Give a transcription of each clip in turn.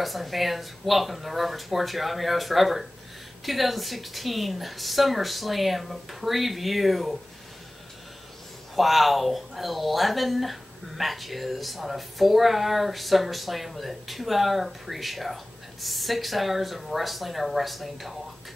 Wrestling fans? Welcome to Robert Sports Show. I'm your host, Robert. 2016 SummerSlam preview. Wow, 11 matches on a four-hour SummerSlam with a two-hour pre-show. That's six hours of wrestling or wrestling talk.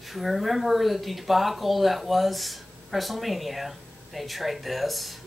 If you remember the debacle that was WrestleMania, they tried this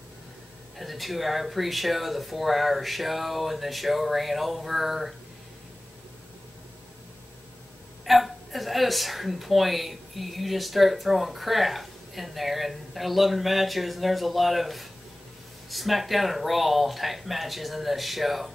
had the two hour pre show, the four hour show, and the show ran over. At, at a certain point, you just start throwing crap in there, and there are 11 matches, and there's a lot of SmackDown and Raw type matches in this show.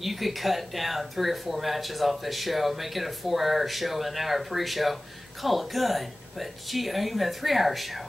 You could cut down three or four matches off this show, make it a four hour show and an hour pre show, call it good. But gee, even a three hour show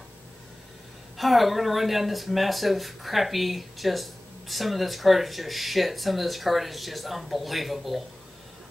Alright, we're going to run down this massive, crappy, just, some of this card is just shit. Some of this card is just unbelievable.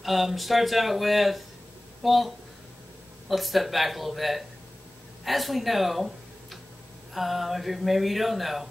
Um, starts out with, well, let's step back a little bit. As we know, um, if you, maybe you don't know,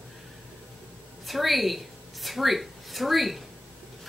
three, three, three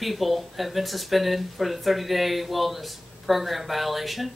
people have been suspended for the 30-day wellness program violation.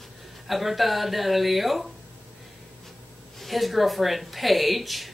Alberto Del Rio, his girlfriend Paige,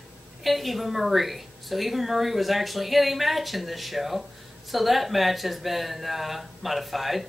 and Eva Marie. So Eva Marie was actually in a match in this show. So that match has been uh, modified.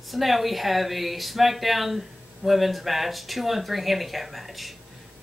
So now we have a SmackDown women's match, 2 on 3 handicap match.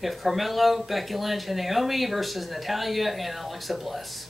We have Carmella, Becky Lynch, and Naomi versus Natalya and Alexa Bliss.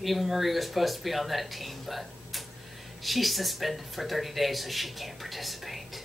Eva Marie was supposed to be on that team, but she's suspended for 30 days, so she can't participate.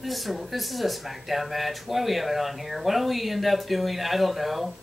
This is a, this is a SmackDown match. Why we have it on here? Why don't we end up doing I don't know,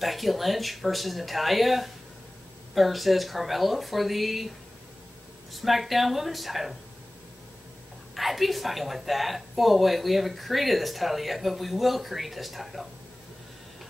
Becky Lynch versus Natalya versus Carmella for the SmackDown Women's title? I'd be fine with that. Well, wait, we haven't created this title yet, but we will create this title.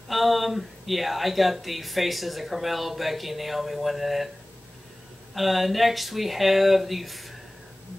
Um, yeah, I got the faces of Carmella, Becky, and Naomi winning it. Uh, next, we have the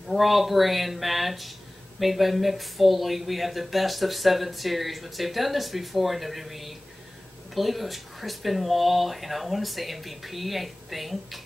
Raw brand match made by Mick Foley. We have the best of seven series, which they've done this before in WWE. I believe it was Chris Benoit, and I want to say MVP, I think.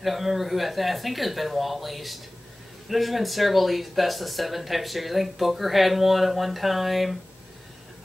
I don't remember who I think. I think it was Benoit at least. But there's been several of these best of seven type series. I think Booker had one at one time.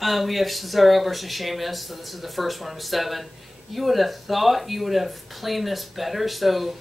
Um, we have Cesaro versus Sheamus, so this is the first one of seven. You would have thought you would have planned this better, so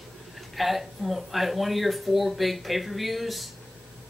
at, at one of your four big pay-per-views,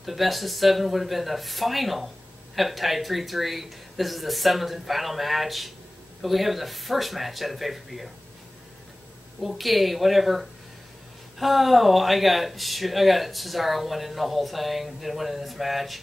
the best of seven would have been the final. Tied 3 3. This is the seventh and final match. But we have the first match at a pay per view. Okay, whatever. Oh, I got I got Cesaro winning the whole thing, then winning this match.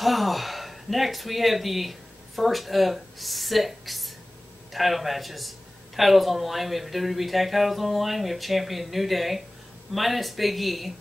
Oh, next we have the first of six title matches. Titles on the line. We have WWE Tag Titles on the line. We have Champion New Day, minus Big E,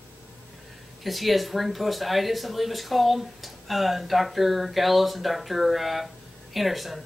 because he has ring postitis, I believe it's called. Uh, Dr. Gallows and Dr. Uh, Anderson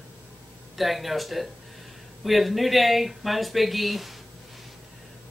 diagnosed it. We have New Day minus Big E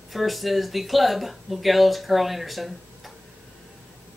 versus the Club, Luke Gallows, Karl Anderson.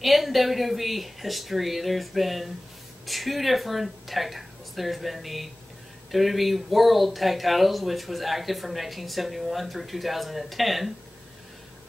In WWE history, there's been two different tag titles. There's been the WWE World Tag Titles, which was active from 1971 through 2010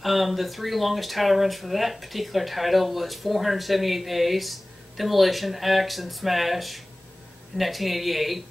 um, the three longest title runs for that particular title was 478 days, Demolition, Axe, and Smash in 1988.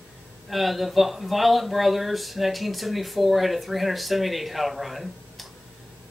Uh, the Valiant Brothers, in 1974, had a 370-day title run.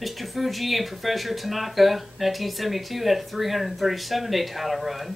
Mr. Fuji and Professor Tanaka, 1972, had a 337-day title run.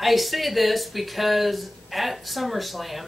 I say this because at SummerSlam,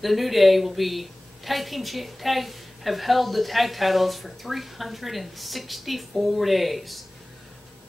the New Day will be tag team tag have held the tag titles for 364 days.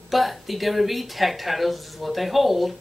But the WWE tag titles which is what they hold.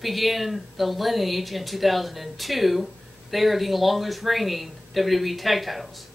Began the lineage in 2002. They are the longest reigning WWE tag titles.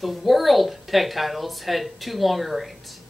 The world tag titles had two longer reigns.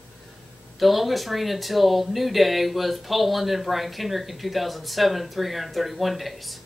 The longest reign until New Day was Paul London and Brian Kendrick in 2007, 331 days.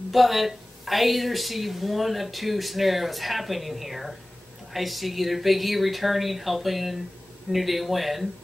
But I either see one of two scenarios happening here. I see either Big E returning, helping New Day win,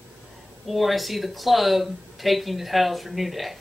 or I see the club taking the titles for New Day.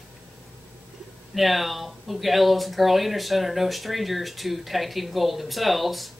Now, Luke Gallows and Karl Anderson are no strangers to tag team gold themselves.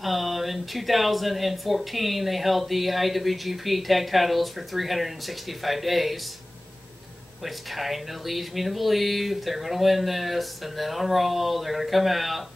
Um, in 2014, they held the IWGP Tag Titles for 365 days, which kind of leads me to believe they're going to win this, and then on Raw they're going to come out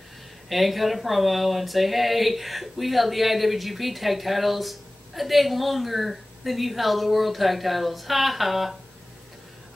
and cut a promo and say, "Hey, we held the IWGP Tag Titles a day longer than you held the World Tag Titles." Ha ha.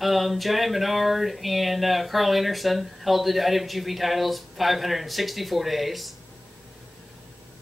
Um, Giant Bernard and uh, Karl Anderson held the IWGP titles 564 days.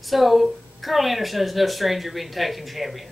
So Karl Anderson is no stranger being tag team champion.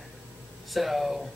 So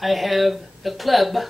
I have the club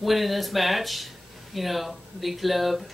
winning this match. You know, the club,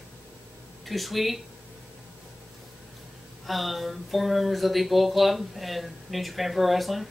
too sweet. Um, four members of the Bullet Club and New Japan Pro Wrestling.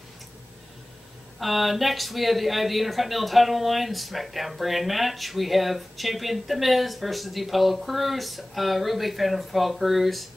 Uh, next, we have the, I have the Intercontinental title line, SmackDown brand match. We have champion The Miz versus the Apollo Crews. Uh, real big fan of Apollo Crews.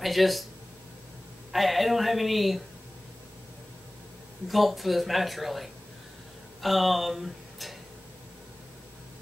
I just, I, I don't have any gulp for this match really. Um,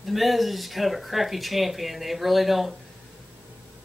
the Miz is kind of a crappy champion. They really don't.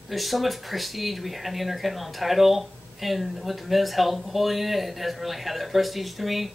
There's so much prestige behind the Intercontinental title, and with the Miz held, holding it, it doesn't really have that prestige to me.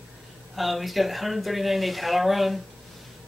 Um, he's got a 139 day title run,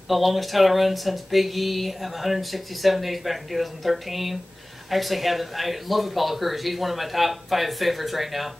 the longest title run since Big E, um, 167 days back in 2013. I actually have it. I love Apollo Crews. He's one of my top five favorites right now.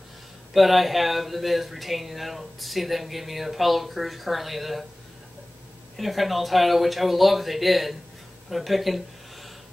But I have the Miz retaining. I don't see them giving me Apollo Crews currently the Intercontinental title, which I would love if they did. But I'm picking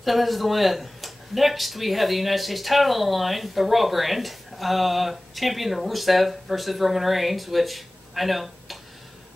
the as the win. Next, we have the United States title on the line, the Raw brand. Uh, champion the Rusev versus Roman Reigns, which I know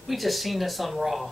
we just seen this on Raw.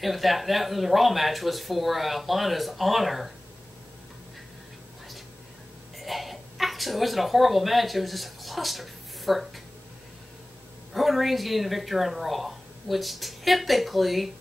If that that the Raw match was for uh, Lana's honor. Actually, it wasn't a horrible match. It was just a cluster frick. Roman Reigns getting the victory on Raw, which typically,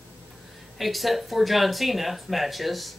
except for John Cena matches,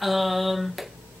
um,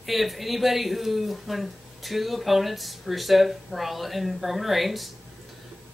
if anybody who when two opponents, Rusev, Rollins, and Roman Reigns,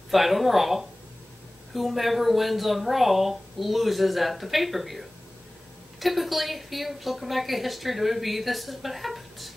fight on Raw, whomever wins on Raw loses at the pay per view. Typically, if you look back at history, WWE, this is what happens.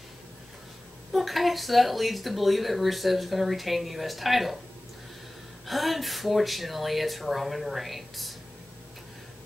Okay, so that leads to believe that Rusev is going to retain the U.S. title. Unfortunately, it's Roman Reigns.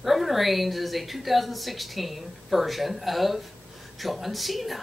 Roman Reigns is a 2016 version of John Cena.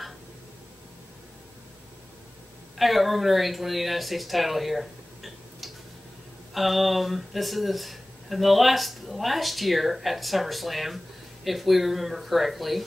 I got Roman Reigns winning the United States title here. Um, this is in the last last year at SummerSlam, if we remember correctly.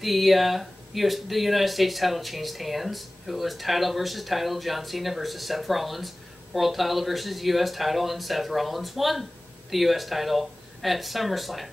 The uh, US, the United States title changed hands. It was title versus title, John Cena versus Seth Rollins. World title versus U.S. title, and Seth Rollins won the U.S. title at SummerSlam.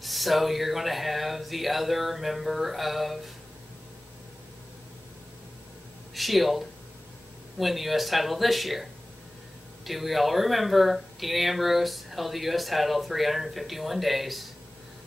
So you're going to have the other member of Shield win the U.S. title this year. Do we all remember Dean Ambrose held the U.S. title 351 days?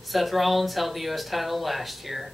Seth Rollins held the U.S. title last year.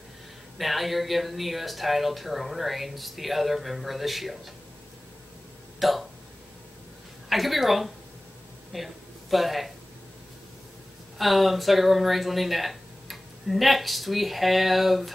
Now you're giving the U.S. title to Roman Reigns, the other member of the Shield. Duh. I could be wrong. Yeah, but hey. Um, so I got Roman Reigns winning that. Next, we have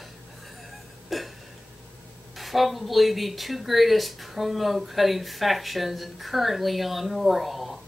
probably the two greatest promo cutting factions and currently on Raw.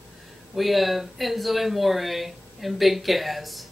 We have Enzo Amore and Big Cass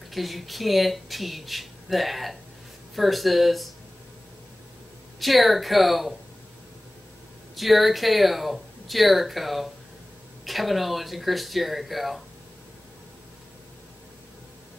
because you can't teach that versus Jericho, Jericho, Jericho, Kevin Owens and Chris Jericho.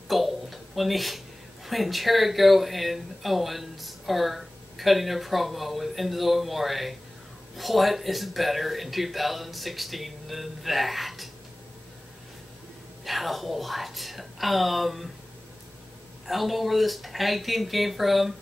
Gold when the when Jericho and Owens are cutting a promo with Enzo Amore. What is better in 2016 than that? Not a whole lot. Um, I don't know where this tag team came from.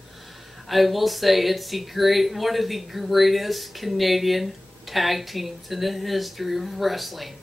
I will say it's the great one of the greatest Canadian tag teams in the history of wrestling.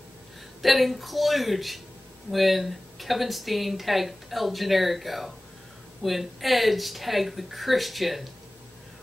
That includes when Kevin Steen tagged El Generico, when Edge tagged with Christian,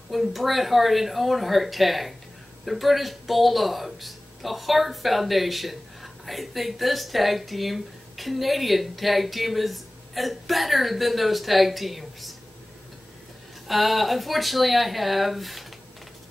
when Bret Hart and Owen Hart tagged, the British Bulldogs, the Hart Foundation. I think this tag team, Canadian tag team, is better than those tag teams. Uh, unfortunately, I have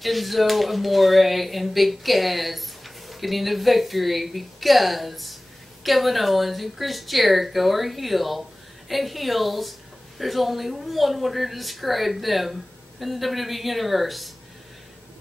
Enzo Amore and Big Cass getting the victory because Kevin Owens and Chris Jericho are heel. And heels, there's only one word to describe them in the WWE Universe.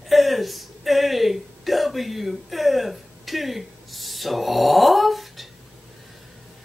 S A W F T. Soft?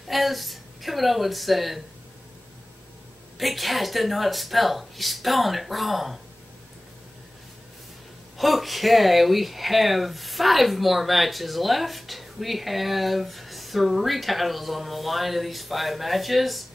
As Kevin Owens said, Big Cass doesn't know how to spell. He's spelling it wrong. Okay, we have five more matches left. We have three titles on the line of these five matches.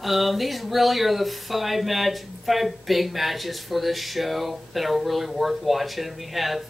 Um, these really are the five match, five big matches for this show that are really worth watching. We have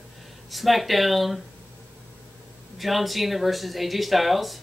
SmackDown, John Cena versus AJ Styles,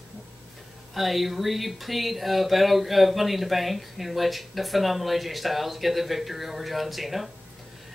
a repeat of Battle of Money in the Bank, in which the phenomenal AJ Styles get the victory over John Cena.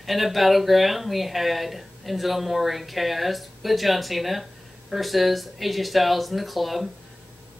And a battleground, we had Enzo Amore and Cass with John Cena versus AJ Styles in the club.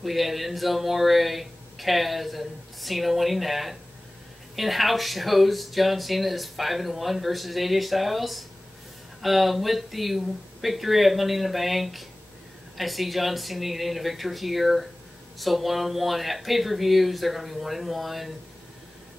We had Enzo Amore, Cass, and Cena winning that. In house shows, John Cena is five and one versus AJ Styles. Uh, with the victory at Money in the Bank, I see John Cena getting a victory here. So one on one at pay per views, they're going to be one and one.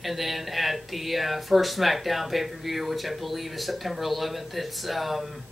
And then at the uh, first SmackDown pay per view, which I believe is September 11th, it's um,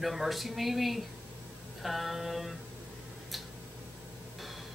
No Mercy, maybe. Um,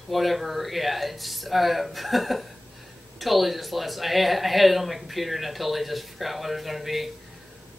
whatever. Yeah, it's uh, totally just lost. I I had it on my computer and I totally just forgot what it was going to be.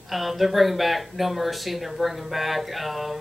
Um, they're bringing back No Mercy. and They're bringing back um,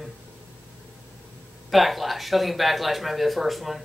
Backlash. I think Backlash might be the first one.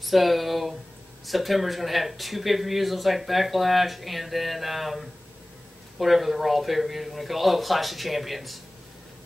So September is going to have two pay per views. Looks like Backlash and then um, whatever the Raw pay per view is going to call. Oh, Clash of Champions.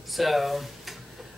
So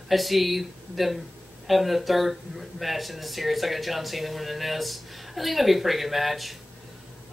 I see them having a third match in the series. I got John Cena winning this. I think that'd be a pretty good match.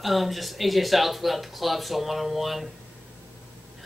Um, just AJ Styles without the club, so one on one.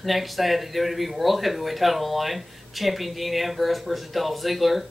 Next, I had the WWE World Heavyweight title on the line. Champion Dean Ambrose versus Dolph Ziggler.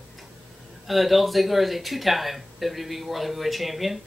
Uh, Dolph Ziggler is a two-time WWE World Heavyweight Champion.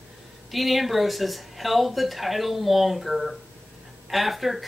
Dean Ambrose has held the title longer after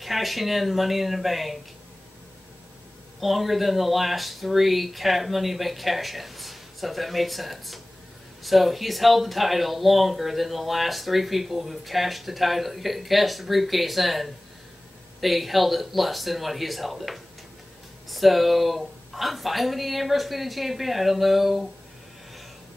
cashing in Money in the Bank longer than the last three Money in the Bank cash-ins. So if that made sense. So he's held the title longer than the last three people who've cashed the title, cashed the briefcase in. They held it less than what he's held it. So I'm fine with Dean Ambrose being a champion. I don't know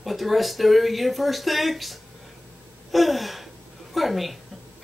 what the rest of the universe thinks. Pardon me.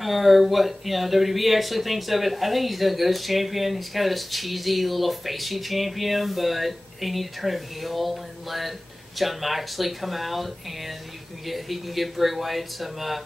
Or what you know WWE actually thinks of it. I think he's doing good as champion. He's kind of this cheesy little facey champion, but they need to turn him heel and let John Moxley come out, and you can get he can give Bray Wyatt some uh,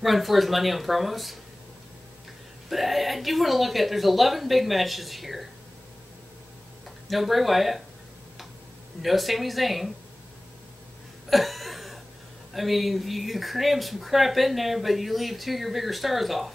run for his money on promos. But I, I do want to look at there's 11 big matches here. No Bray Wyatt. No Sami Zayn. I mean, you, you cram some crap in there, but you leave two of your bigger stars off.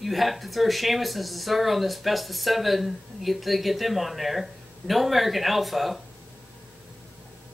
You have to throw Sheamus and Cesaro on this best of seven get to get them on there. No American Alpha.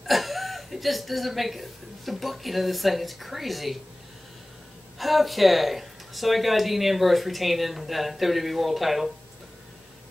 it just doesn't make the booking of this thing. It's crazy. Okay, so I got Dean Ambrose retaining the WWE World Title.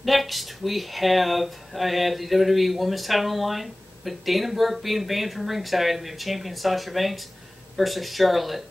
Next, we have I have the WWE Women's Title line. With Dana Brooke being banned from ringside, we have champion Sasha Banks versus Charlotte.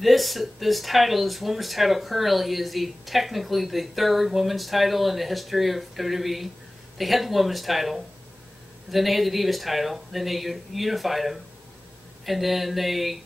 This this title, this women's title, currently is the technically the third women's title in the history of WWE. They had the women's title, then they had the Divas title, then they unified them, and then they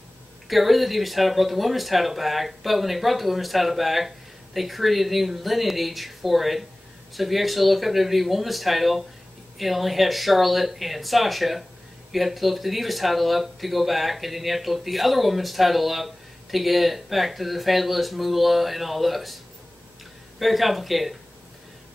got rid of the Divas title, brought the women's title back. But when they brought the women's title back, they created a new lineage for it. So if you actually look up the WWE women's title, it only has Charlotte and Sasha. You have to look the Divas title up to go back, and then you have to look the other women's title up to get back to the Fabulous Moolah and all those. Very complicated.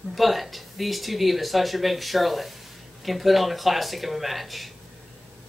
But these two divas, Sasha Banks Charlotte, can put on a classic of a match.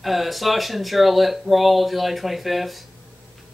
Uh, Sasha and Charlotte, Raw, July 25th.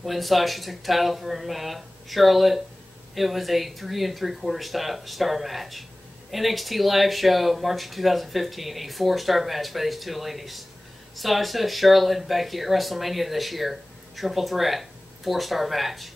When Sasha took the title from uh, Charlotte, it was a three and three quarter star, star match. NXT live show, March of 2015, a four star match by these two ladies. Sasha, Charlotte, and Becky at WrestleMania this year, triple threat, four star match.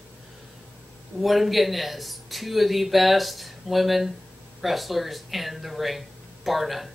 what I'm getting is two of the best women wrestlers in the ring, bar none.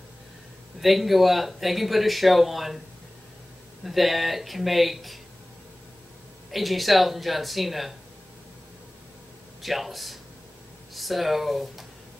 They can go out, they can put a show on that can make AJ Styles and John Cena jealous. So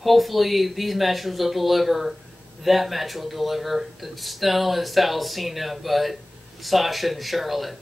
hopefully these matches will deliver. That match will deliver. It's not the Styles Cena, but Sasha and Charlotte.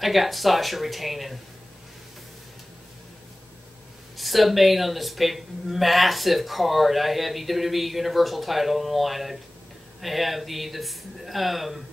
I got Sasha retaining. Sub-main on this paper, massive card. I have the WWE Universal title on the line. I, I have the, the um,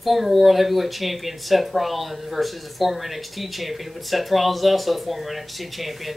former World Heavyweight Champion Seth Rollins versus the former NXT Champion, but Seth Rollins is also the former NXT Champion,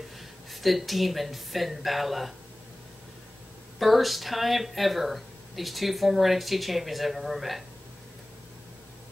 the Demon Finn Balor. First time ever these two former NXT champions have ever met.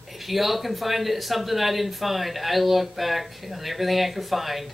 If y'all can find it, something I didn't find, I look back on everything I could find.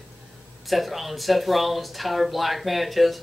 Seth Rollins, Seth Rollins, Tyler Black matches,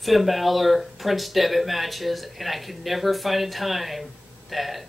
Finn Balor, Prince Devitt matches, and I could never find a time that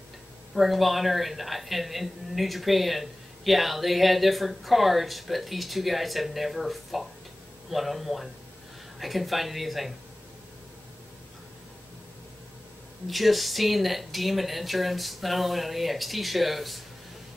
Ring of Honor and, and, and New Japan, yeah, they had different cards, but these two guys have never fought one on one. I couldn't find anything. Just seeing that demon entrance, not only on NXT shows,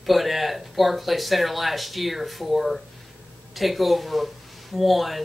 but at the Barclays Center last year for Takeover 1,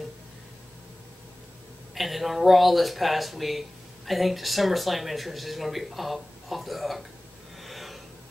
and then on Raw this past week, I think the SummerSlam entrance is going to be up off the hook.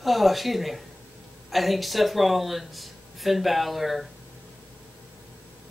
Oh, excuse me. I think Seth Rollins, Finn Balor,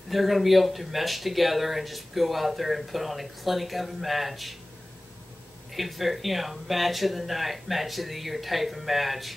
they're going to be able to mesh together and just go out there and put on a clinic of a match. A very, you know, match of the night, match of the year type of match.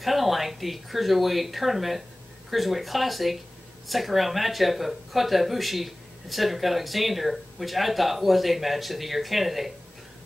Kind of like the Cruiserweight Tournament, Cruiserweight Classic, second round matchup of Kota Ibushi and Cedric Alexander, which I thought was a match of the year candidate.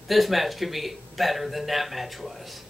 This match could be better than that match was.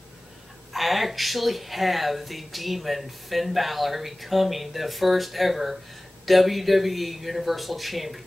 I actually have the demon Finn Balor becoming the first ever WWE Universal Champion.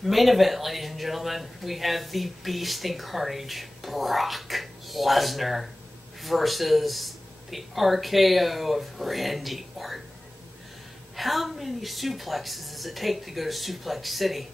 Main event, ladies and gentlemen, we have the Beast Carnage, Brock Lesnar versus the RKO of Randy Orton. How many suplexes does it take to go to Suplex City?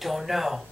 Don't know,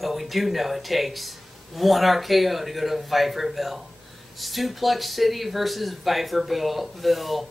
but we do know it takes one RKO to go to Viperville. Suplex City versus Viperville.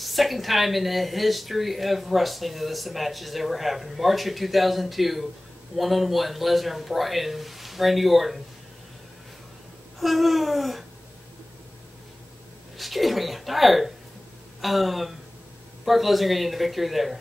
Second time in the history of wrestling that this match has ever happened. March of 2002, one on one, Lesnar and, Bra- and Randy Orton. Excuse me, I'm tired. Um, Brock Lesnar getting the victory there.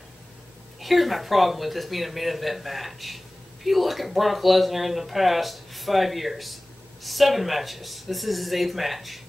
Here's my problem with this being a main event match. If you look at Brock Lesnar in the past five years, seven matches. This is his eighth match.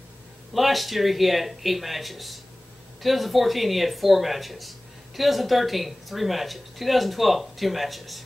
Last year he had eight matches. 2014 he had four matches. 2013, three matches. 2012, two matches.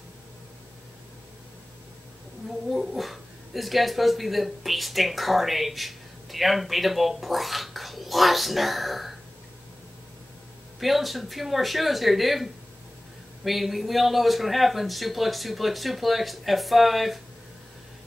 This guy's supposed to be the beast incarnate, the unbeatable Brock Lesnar. Be on some few more shows here, dude. I mean, we, we all know what's going to happen. Suplex, suplex, suplex, F5,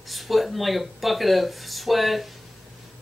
sweating like a bucket of sweat.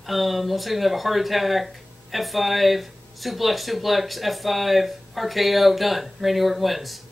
Um, looks like going to have a heart attack. F5, suplex, suplex, F5, RKO, done. Randy Orton wins.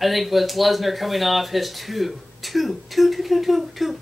I think with Lesnar coming off his two, two, two, two, two, two, two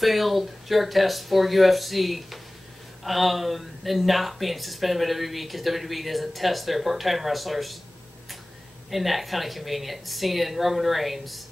failed drug tests for UFC um, and not being suspended by WWE because WWE doesn't test their part-time wrestlers and that kind of convenient. Seeing Roman Reigns,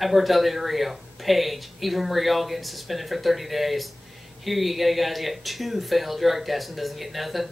Alberto Del Rio, Paige, Eva Marie all getting suspended for 30 days. Here you got guys get two failed drug tests and doesn't get nothing.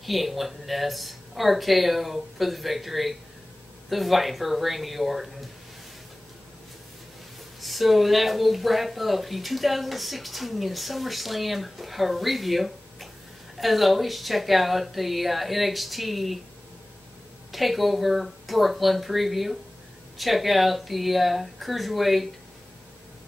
He ain't wanting this. RKO for the victory. The Viper, Randy Orton. So that will wrap up the 2016 SummerSlam review. As always, check out the uh, NXT Takeover Brooklyn preview. Check out the uh, Cruiserweight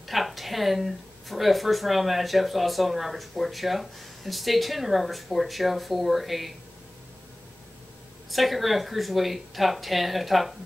top 10 for, uh, first round matchups also on Robert Sports Show. And stay tuned to Robert Sports Show for a second round Cruiserweight top 10, uh, top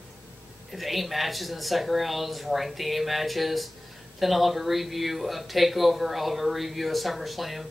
eight matches in the second round. Let's rank the eight matches. Then I'll have a review of Takeover. I'll have a review of SummerSlam.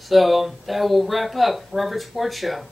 So that will wrap up Robert Sports Show.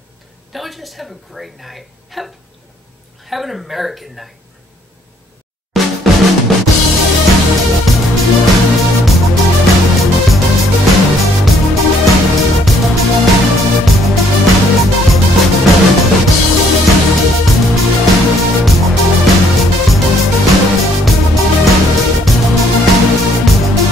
don't just have a great night. Have have an American night.